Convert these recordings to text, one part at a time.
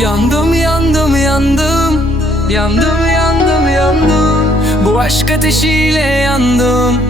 Yandım yandım yandım. Yandım yandım yandım. Bu aşk ateşiyle yandım.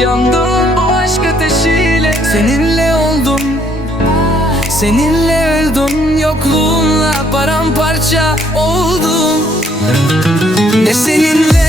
Yandım bu aşk ateşiyle. Seninle oldum. Seninle öldüm. Yokluğunla paramparça oldum. Ne seninle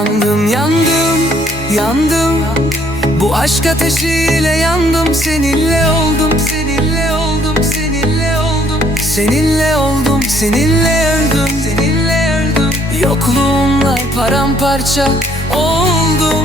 Yandım yandım yandım. Bu aşk ateşiyle yandım. Seninle oldum seninle oldum seninle oldum. Seninle oldum seninle öldüm seninle öldüm. Yokluğumla paramparça oldum.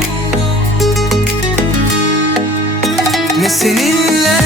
Ne seninle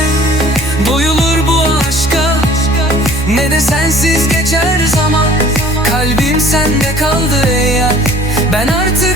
doyulur bu aşka Ne de sensiz geçer zaman. Kalbim sende kaldı yar Ben artık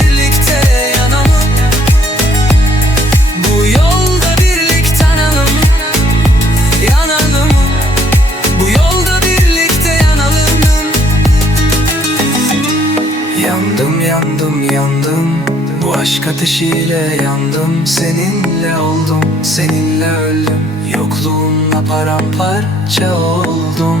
Yandım yandım yandım. Bu aşk ateşiyle yandım. Seninle oldum seninle öldüm. Yokluğunla paramparça oldum.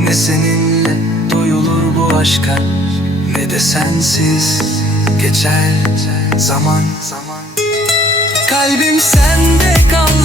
Ne seninle duyulur bu aşka Ne de sensiz geçer zaman. Kalbim sende kaldı